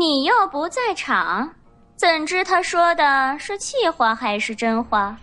你又不在场，怎知他说的是气话还是真话？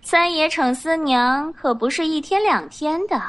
三爷逞思娘可不是一天两天的，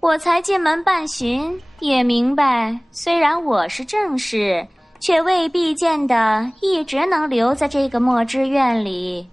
我才进门半旬，也明白，虽然我是正室，却未必见得一直能留在这个墨之院里。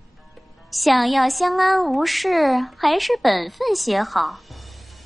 想要相安无事，还是本分些好，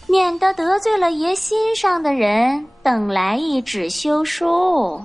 免得得罪了爷心上的人，等来一纸休书。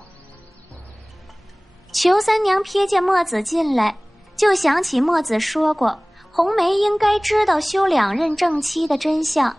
裘三娘瞥见墨子进来，就想起墨子说过，红梅应该知道休两任正妻的真相，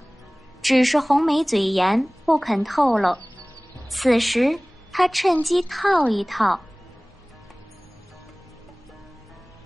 只是红梅嘴严，不肯透露。此时，她趁机套一套。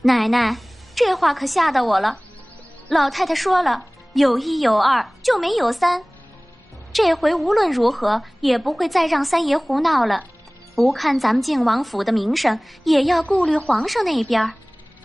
奶奶，这话可吓到我了。老太太说了，有一有二就没有三，这回无论如何也不会再让三爷胡闹了。不看咱们靖王府的名声，也要顾虑皇上那边儿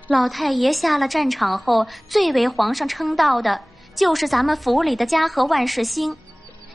老太爷下了战场后，最为皇上称道的，就是咱们府里的家和万事兴。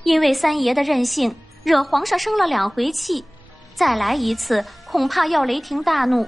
因为三爷的任性，惹皇上生了两回气，再来一次，恐怕要雷霆大怒，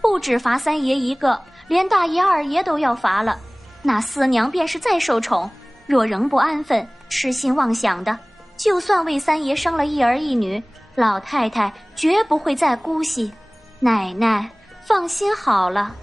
不止罚三爷一个，连大爷、二爷都要罚了。那四娘便是再受宠，若仍不安分、痴心妄想的，就算为三爷生了一儿一女。老太太绝不会再姑息，奶奶放心好了。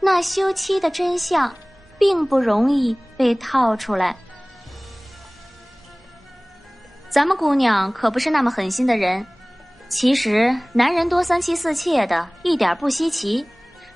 那休妻的真相，并不容易被套出来。咱们姑娘可不是那么狠心的人。其实男人多三妻四妾的，一点不稀奇。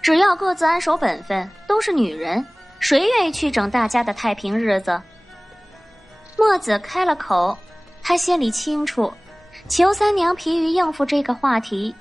只要各自安守本分，都是女人，谁愿意去整大家的太平日子？墨子开了口，他心里清楚。裘三娘疲于应付这个话题，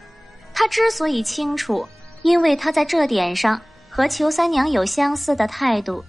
她之所以清楚，因为她在这点上和裘三娘有相似的态度。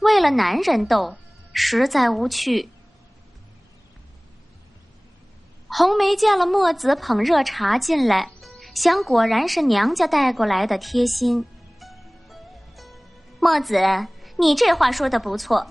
为了男人斗，实在无趣。红梅见了墨子捧热茶进来，想果然是娘家带过来的贴心。墨子，你这话说的不错，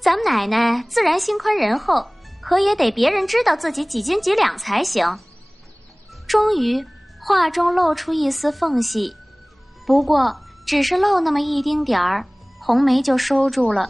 咱们奶奶自然心宽仁厚。可也得别人知道自己几斤几两才行。终于，话中露出一丝缝隙，不过只是露那么一丁点儿，红梅就收住了。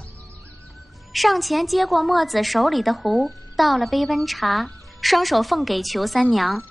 上前接过墨子手里的壶，倒了杯温茶，双手奉给裘三娘。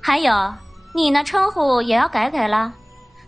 还有，你那称呼也要改改了。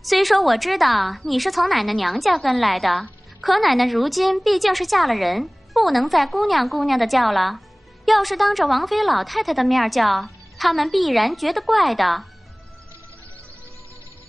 虽说我知道你是从奶奶娘家跟来的，可奶奶如今毕竟是嫁了人，不能再姑娘姑娘的叫了。要是当着王妃老太太的面叫，他们必然觉得怪的。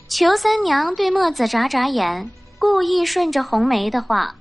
裘三娘对墨子眨眨眼，故意顺着红梅的话：“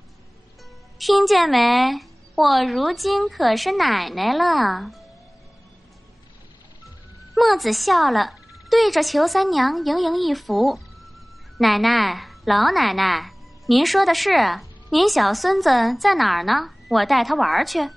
听见没？我如今可是奶奶了。”墨子笑了，对着裘三娘盈盈一福：“奶奶，老奶奶，您说的是，您小孙子在哪儿呢？我带他玩去。”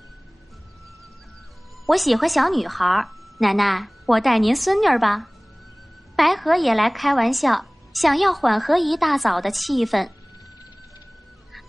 我喜欢小女孩，奶奶，我带您孙女儿吧。白河也来开玩笑，想要缓和一大早的气氛。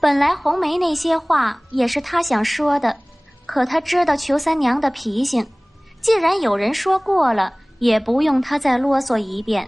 本来红梅那些话也是他想说的，可他知道裘三娘的脾性，既然有人说过了，也不用他再啰嗦一遍。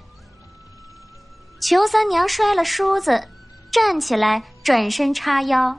裘三娘摔了梳子，站起来，转身叉腰：“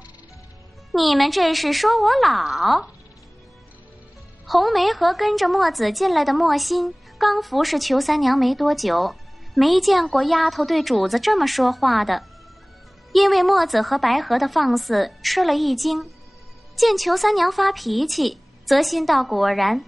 你们这是说我老？”红梅和跟着墨子进来的墨心刚服侍裘三娘没多久，没见过丫头对主子这么说话的。因为墨子和白河的放肆吃了一惊，见裘三娘发脾气，则心道果然。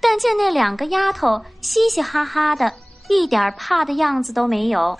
但见那两个丫头嘻嘻哈哈的，一点怕的样子都没有。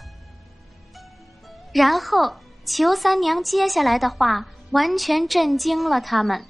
然后裘三娘接下来的话完全震惊了他们。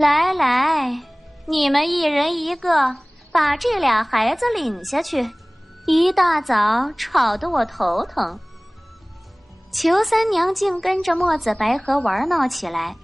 来来，你们一人一个，把这俩孩子领下去。一大早吵得我头疼。裘三娘竟跟着墨子、白和玩闹起来，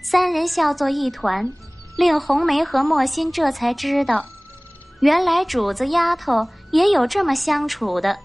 三人笑作一团，令红梅和墨心这才知道，原来主子丫头也有这么相处的，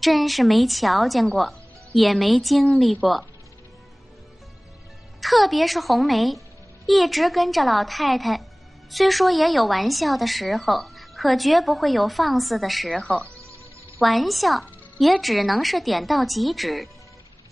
真是没瞧见过，也没经历过。特别是红梅。一直跟着老太太，虽说也有玩笑的时候，可绝不会有放肆的时候，玩笑也只能是点到即止，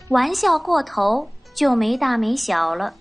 玩笑过头就没大没小了。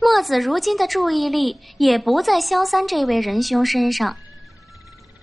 墨子如今的注意力也不在萧三这位仁兄身上，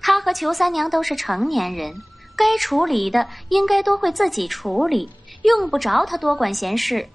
他和裘三娘都是成年人，该处理的应该都会自己处理，用不着他多管闲事。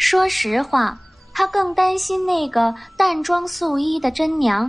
说实话。他更担心那个淡妆素衣的真娘，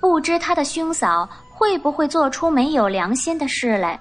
不知他的兄嫂会不会做出没有良心的事来。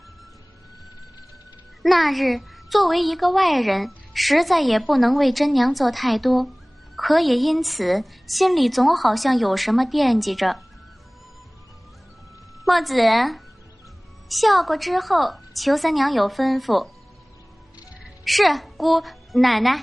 那日作为一个外人，实在也不能为真娘做太多，可也因此心里总好像有什么惦记着。墨子笑过之后，裘三娘有吩咐：“是姑奶奶，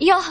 哟。”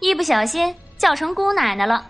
一不小心叫成姑奶奶了，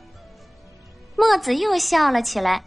墨子又笑了起来。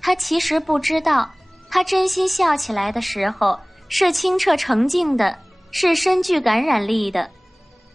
他其实不知道，他真心笑起来的时候是清澈澄净的，是深具感染力的。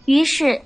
于是，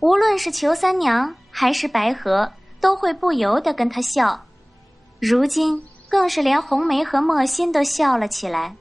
无论是裘三娘还是白河，都会不由得跟他笑。如今更是连红梅和墨心都笑了起来。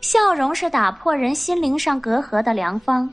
笑容是打破人心灵上隔阂的良方。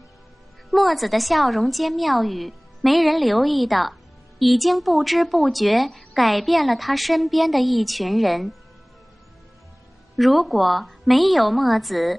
墨子的笑容兼妙语，没人留意到，已经不知不觉改变了他身边的一群人。如果没有墨子，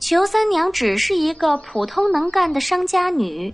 裘三娘只是一个普通能干的商家女；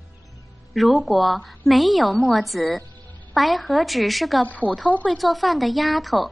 如果没有墨子，白河只是个普通会做饭的丫头；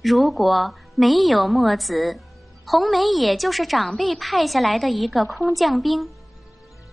如果没有墨子，红梅也就是长辈派下来的一个空降兵。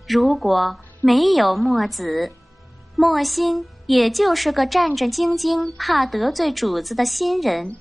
如果没有墨子，墨心也就是个战战兢兢、怕得罪主子的新人。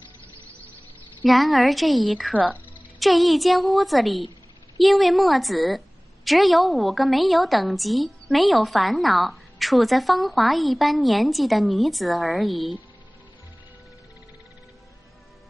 然而这一刻，这一间屋子里，因为墨子，只有五个没有等级、没有烦恼、处在芳华一般年纪的女子而已。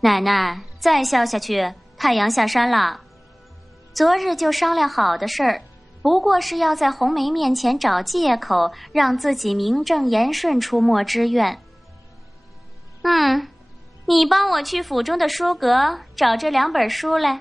奶奶，再笑下去，太阳下山了。昨日就商量好的事儿。不过是要在红梅面前找借口，让自己名正言顺出没之愿。嗯，你帮我去府中的书阁找这两本书来。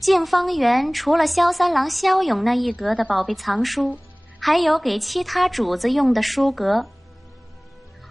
静方圆除了萧三郎、萧勇那一格的宝贝藏书，还有给其他主子用的书阁。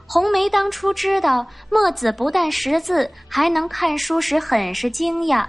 红梅当初知道墨子不但识字，还能看书时，很是惊讶，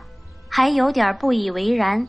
还有点不以为然。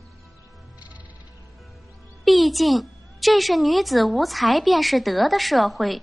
毕竟，这是女子无才便是德的社会。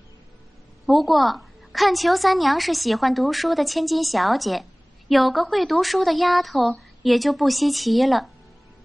不过，看裘三娘是喜欢读书的千金小姐，有个会读书的丫头也就不稀奇了。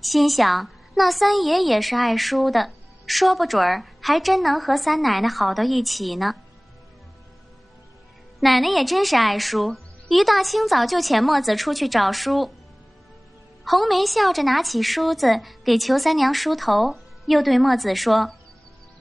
心想，那三爷也是爱书的，说不准儿还真能和三奶奶好到一起呢。奶奶也真是爱书，一大清早就遣墨子出去找书。红梅笑着拿起梳子给裘三娘梳头。又对墨子说：“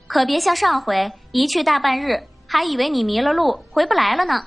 可别像上回一去大半日，还以为你迷了路回不来了呢。”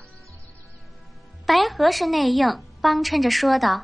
白河是内应，帮衬着说道：“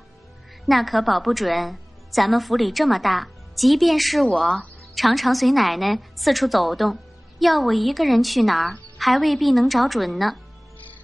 那可保不准。咱们府里这么大，即便是我常常随奶奶四处走动，要我一个人去哪儿，还未必能找准呢。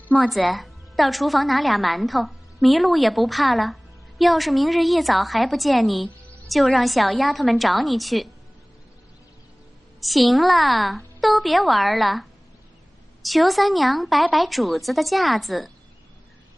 墨子，到厨房拿俩馒头，迷路也不怕了。要是明日一早还不见你，就让小丫头们找你去。”行了，都别玩了。裘三娘摆摆主子的架子，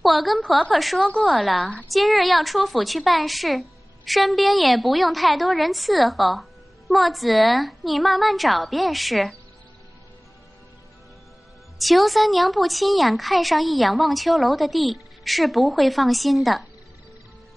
我跟婆婆说过了，今日要出府去办事，身边也不用太多人伺候。墨子，你慢慢找便是。裘三娘不亲眼看上一眼望秋楼的地，是不会放心的。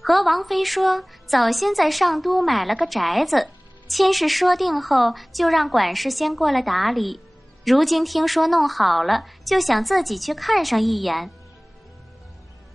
和王妃说，早先在上都买了个宅子。亲事说定后，就让管事先过来打理。如今听说弄好了，就想自己去看上一眼。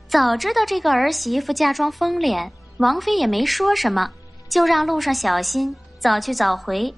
早知道这个儿媳妇嫁妆疯脸，王妃也没说什么，就让路上小心，早去早回。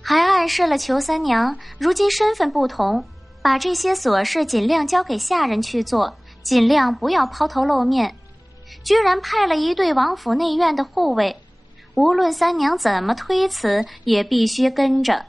还暗示了裘三娘，如今身份不同，把这些琐事尽量交给下人去做，尽量不要抛头露面。居然派了一队王府内院的护卫。无论三娘怎么推辞，也必须跟着。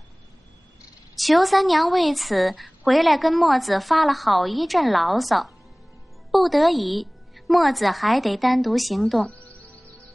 裘三娘为此回来跟墨子发了好一阵牢骚，不得已，墨子还得单独行动，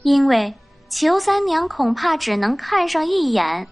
因为裘三娘恐怕只能看上一眼。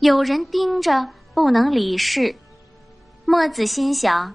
有人盯着，不能理事。墨子心想：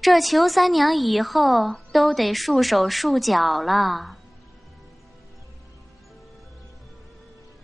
这裘三娘以后都得束手束脚了。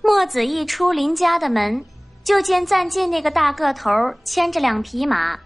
墨子一出林家的门。就见暂进那个大个头牵着两匹马，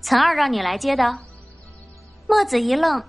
岑儿让你来接的。墨子一愣，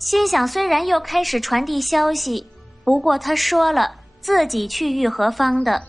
心想：虽然又开始传递消息，不过他说了自己去玉和方的。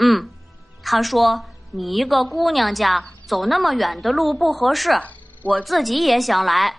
嗯，他说你一个姑娘家走那么远的路不合适，我自己也想来，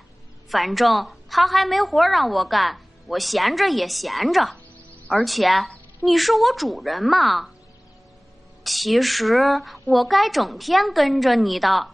反正他还没活让我干，我闲着也闲着，而且你是我主人嘛。其实我该整天跟着你的。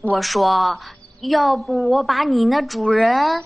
我说，要不我把你那主人。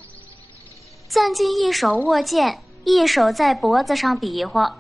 暂进一手握剑，一手在脖子上比划。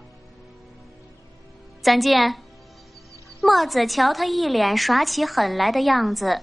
暂进，墨子瞧他一脸耍起狠来的样子。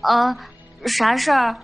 呃，啥事儿？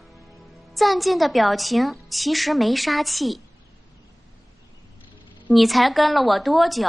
暂进的表情其实没杀气。你才跟了我多久？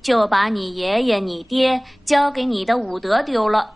就把你爷爷、你爹交给你的武德丢了，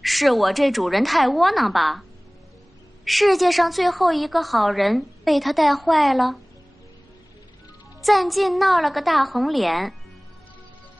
是我这主人太窝囊吧？世界上最后一个好人被他带坏了。暂进闹了个大红脸，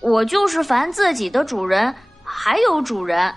我就是烦自己的主人，还有主人，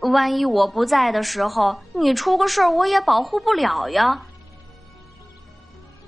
万一我不在的时候，你出个事儿，我也保护不了呀。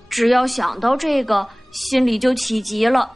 只要想到这个，心里就起急了。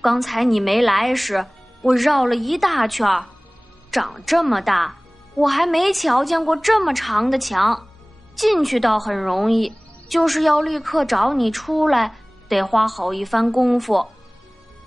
刚才你没来时，我绕了一大圈。长这么大，我还没瞧见过这么长的墙。进去倒很容易，就是要立刻找你出来，得花好一番功夫。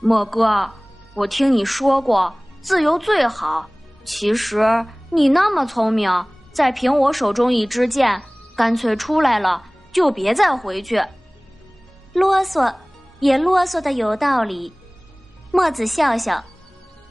莫哥，我听你说过，自由最好。其实你那么聪明，再凭我手中一支箭，干脆出来了，就别再回去。啰嗦，也啰嗦的有道理。墨子笑笑，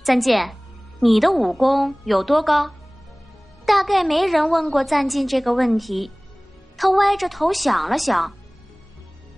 赞进，你的武功有多高？大概没人问过赞进这个问题。他歪着头想了想，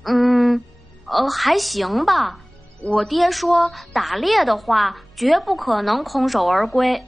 嗯，呃，还行吧。我爹说打猎的话，绝不可能空手而归。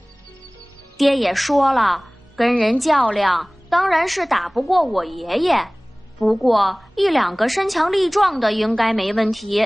爹也说了，跟人较量，当然是打不过我爷爷，不过一两个身强力壮的应该没问题。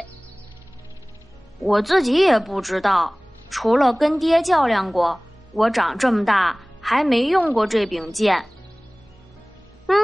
我自己也不知道，除了跟爹较量过，我长这么大还没用过这柄剑。嗯，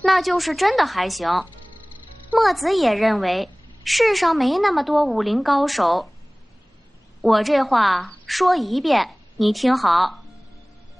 那就是真的还行。墨子也认为世上没那么多武林高手。我这话说一遍，你听好，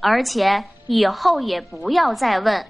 而且以后也不要再问。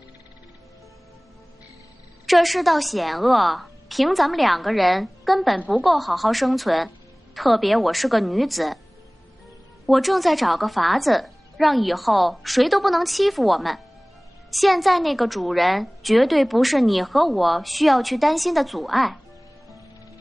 这世道险恶，凭咱们两个人根本不够好好生存。特别我是个女子，我正在找个法子，让以后谁都不能欺负我们。现在那个主人绝对不是你和我需要去担心的阻碍，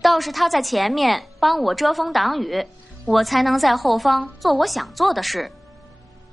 倒是他在前面帮我遮风挡雨，我才能在后方做我想做的事。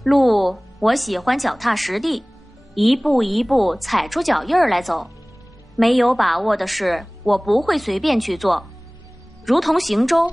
路我喜欢脚踏实地，一步一步踩出脚印儿来走。没有把握的事，我不会随便去做，如同行舟。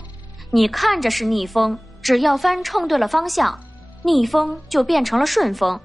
你看着是逆风，只要帆冲对了方向，逆风就变成了顺风。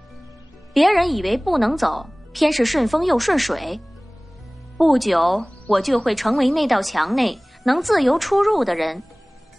别人以为不能走，偏是顺风又顺水。不久，我就会成为那道墙内能自由出入的人。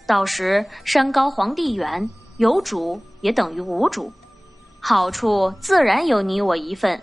到时山高皇帝远，有主也等于无主，好处自然有你我一份。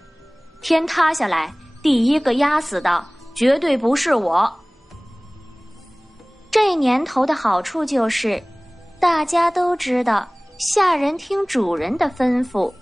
天塌下来，第一个压死的绝对不是我。这年头的好处就是，大家都知道下人听主人的吩咐，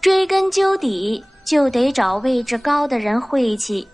追根究底就得找位置高的人晦气。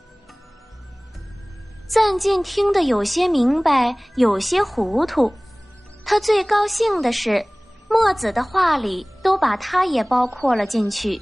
暂进听得有些明白，有些糊涂。他最高兴的是，墨子的话里都把他也包括了进去，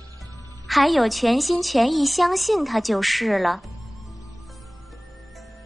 还有全心全意相信他就是了。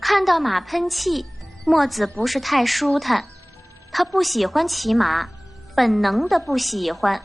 看到马喷气。墨子不是太舒坦，他不喜欢骑马，本能的不喜欢，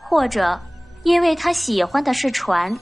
或者因为他喜欢的是船。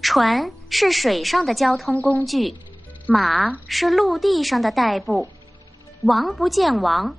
船是水上的交通工具，马是陆地上的代步。王不见王，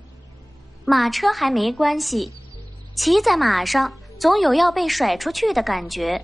马车还没关系，骑在马上总有要被甩出去的感觉。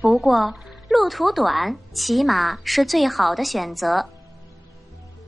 不过路途短，骑马是最好的选择。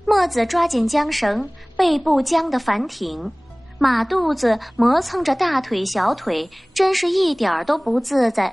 墨子抓紧缰绳，背部僵得反挺，马肚子磨蹭着大腿、小腿，真是一点儿都不自在。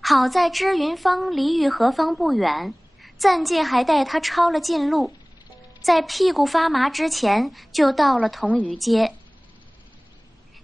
好在知云坊离玉河坊不远，暂借还带他抄了近路。在屁股发麻之前，就到了同雨街。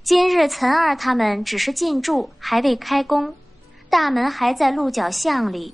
今日岑二他们只是进驻，还未开工，大门还在鹿角巷里。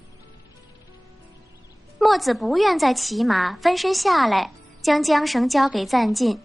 墨子不愿再骑马，分身下来，将缰绳交给赞进，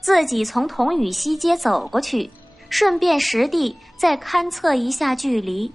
自己从同雨西街走过去，顺便实地再勘测一下距离。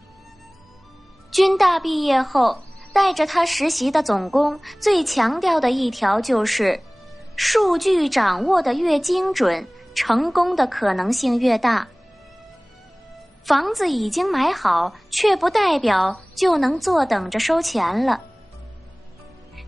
军大毕业后。带着他实习的总工，最强调的一条就是：数据掌握的越精准，成功的可能性越大。房子已经买好，却不代表就能坐等着收钱了。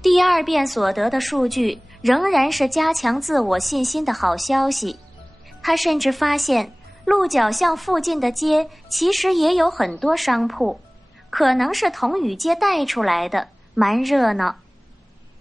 第二遍所得的数据仍然是加强自我信心的好消息。他甚至发现，鹿角巷附近的街其实也有很多商铺。可能是童雨街带出来的，蛮热闹。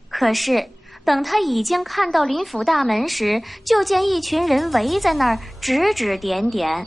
可是等他已经看到林府大门时，就见一群人围在那儿指指点点。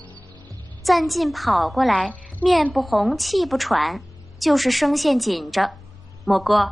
赞进跑过来，面不红气不喘，就是声线紧着：“莫哥，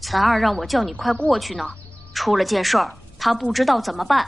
岑二让我叫你快过去呢，出了件事儿，他不知道怎么办。”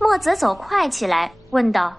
墨子走快起来，问道：“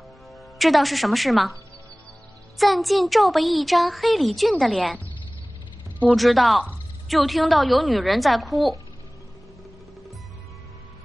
知道是什么事吗？”赞进皱巴一张黑里俊的脸，不知道，就听到有女人在哭。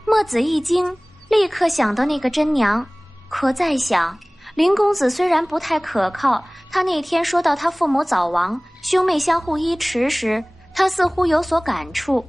墨子一惊，立刻想到那个真娘，可再想，林公子虽然不太可靠，他那天说到他父母早亡，兄妹相互依持时，他似乎有所感触。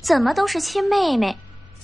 怎么都是亲妹妹，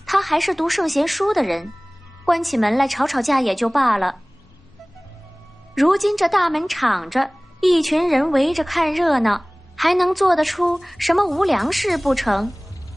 他还是读圣贤书的人，关起门来吵吵架也就罢了。如今这大门敞着，一群人围着看热闹，还能做得出什么无良事不成？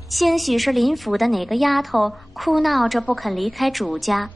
兴许是林府的哪个丫头哭闹着不肯离开主家。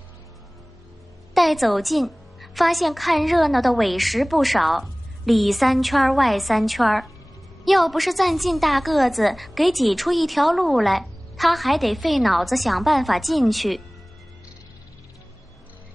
待走近，发现看热闹的委实不少，里三圈外三圈要不是暂进大个子给挤出一条路来，他还得费脑子想办法进去。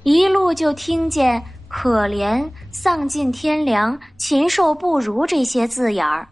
一路就听见。可怜、丧尽天良、禽兽不如这些字眼儿，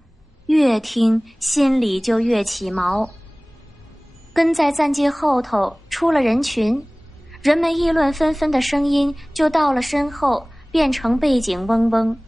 越听心里就越起毛。跟在暂进后头出了人群，人们议论纷纷的声音就到了身后，变成背景嗡嗡。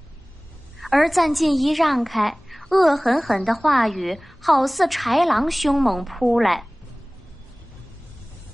而暂进一让开，恶狠狠的话语好似豺狼凶猛扑来。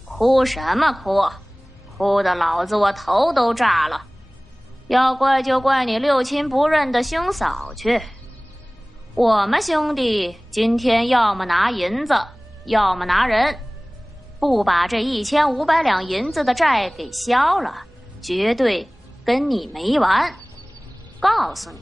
哭什么哭？哭的老子我头都炸了！要怪就怪你六亲不认的兄嫂去。我们兄弟今天要么拿银子，要么拿人，不把这一千五百两银子的债给消了，绝对跟你没完。告诉你，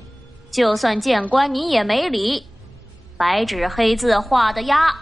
就算见官你也没理。白纸黑字画的押。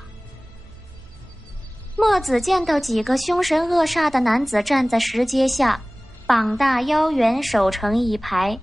墨子见到几个凶神恶煞的男子站在石阶下。膀大腰圆，守成一排。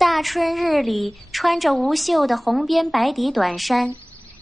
大春日里，穿着无袖的红边白底短衫，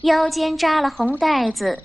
腰间扎了红带子，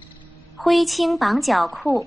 灰青绑脚裤，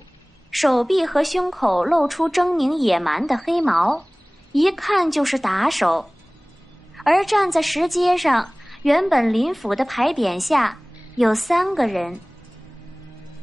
手臂和胸口露出狰狞野蛮的黑毛，一看就是打手。而站在石阶上，原本林府的牌匾下有三个人，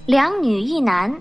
两女一男，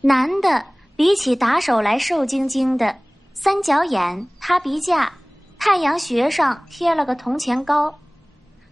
男的。比起打手来瘦精精的，三角眼、塌鼻架，太阳穴上贴了个铜钱膏，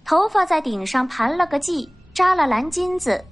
头发在顶上盘了个髻，扎了蓝金子，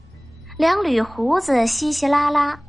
两缕胡子稀稀拉拉，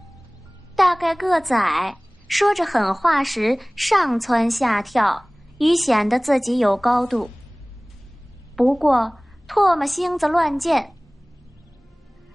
大概个子矮，说着狠话时上蹿下跳，以显得自己有高度。不过唾沫星子乱溅，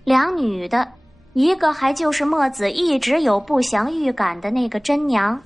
两女的，一个还就是墨子一直有不祥预感的那个真娘。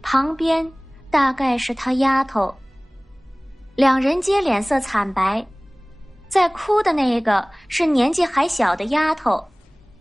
旁边大概是他丫头。两人皆脸色惨白，在哭的那个是年纪还小的丫头，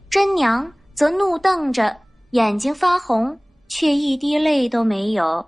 贞娘则怒瞪着，眼睛发红，却一滴泪都没有。